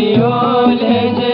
Yol ece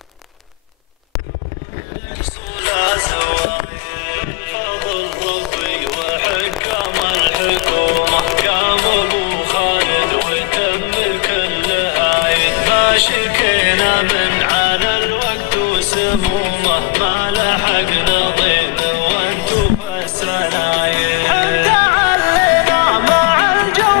علينا مع الجو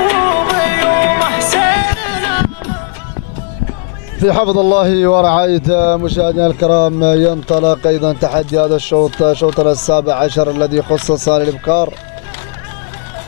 في حفظ الله ورعايته مشاهدينا الكرام ينطلق أيضا تحدي هذا الشوط شوطنا السابع عشر الذي خص صالح الإبكار.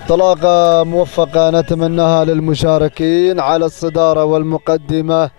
انطلاقه موفقه نتمناها للمشاركين على الصدارة والمقدمة.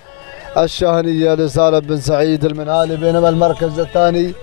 الشاهنية لسالم بن سعيد المنهالي بينما المركز الثاني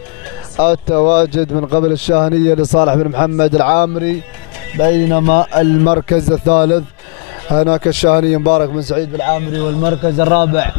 التواجد من قبل الشاهنية لصالح بن محمد العامري بينما المركز الثالث. هناك الشاهنية مبارك بن سعيد بالعامري والمركز الرابع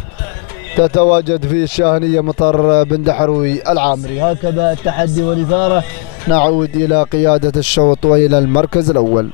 تتواجد في الشاهنية مطر بن دحروي العامري. هكذا التحدي والإثارة. نعود إلى قيادة الشوط وإلى المركز الأول.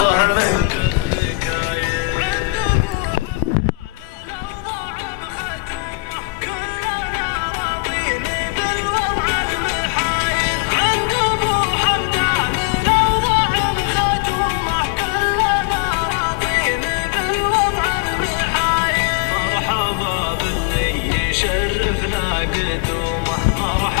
قدومه مرحبا باللي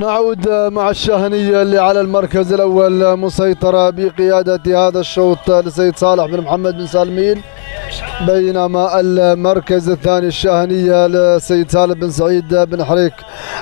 نعود مع الشاهنية اللي على المركز الأول مسيطرة بقيادة هذا الشوط لسيد صالح بن محمد بن سالمين بينما المركز الثاني الشاهنية لسيد سالم بن سعيد بن حريك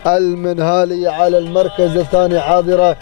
المنهالي على المركز الثاني حاضرة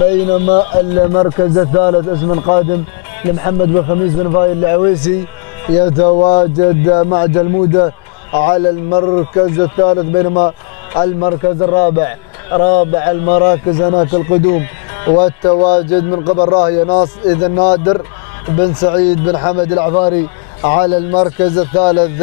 بينما المركز الثالث اسم قادم لمحمد بن خميس بن فايل العويسي يتواجد مع جلمودة على المركز الثالث بينما المركز الرابع رابع المراكز هناك القدوم والتواجد من قبل راهية ناص إذا نادر بن سعيد بن حمد العفاري على المركز الثالث.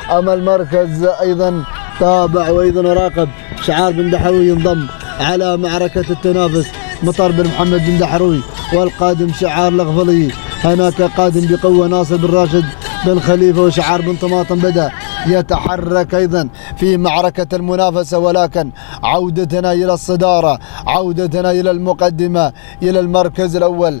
أما المركز أيضا تابع وأيضا راقب شعار بن دحروي ينضم على معركة التنافس مطر بن محمد بن دحروي والقادم شعار الأغفلي. هناك قادم بقوة ناصر بن راشد بن خليفة وشعار بن طماطم بدأ. يتحرك أيضا في معركة المنافسة ولكن عودتنا إلى الصدارة عودتنا إلى المقدمة إلى المركز الأول.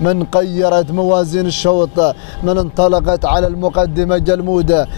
من قيرت موازين الشوط من انطلقت على المقدمة جلمودة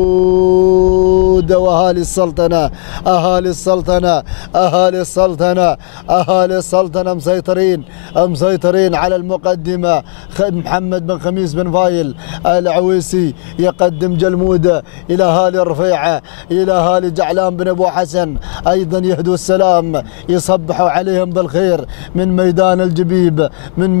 جلمودة وأهالي السلطنة أهالي السلطنة أهالي السلطنة أهالي السلطنة. مسيطرين مسيطرين على المقدمة. محمد بن خميس بن فايل العويسي يقدم جلمودة إلى أهالي الرفيعة إلى أهالي جعلان بن أبو حسن. أيضا يهدوا السلام يصبحوا عليهم بالخير من ميدان الجبيب من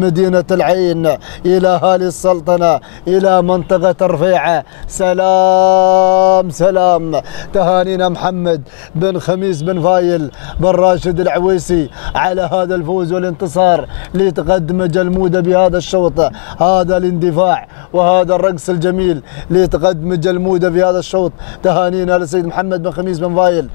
مدينة العين. إلى أهالي السلطنة إلى منطقة الرفيعة سلام سلام. تهانينا محمد بن خميس بن فايل بن راشد العويسي على هذا الفوز والانتصار لتقدم جلمودة بهذا الشوط. هذا الاندفاع وهذا الرقص الجميل لتقدم جلمودة في هذا الشوط. تهانينا لسيد محمد بن خميس بن فايل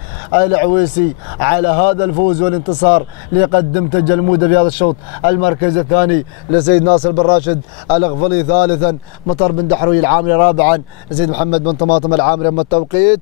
العويسي على هذا الفوز والانتصار لتقدم جلمودة في هذا الشوط. المركز الثاني لسيد ناصر بن راشد الغفلي ثالثا. مطر بن دحروي العامري رابعا. لسيد محمد بن طماطم العامري اما التوقيت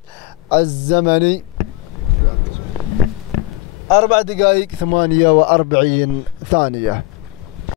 الزمني. أربع دقائق ثمانية وأربعين ثانية.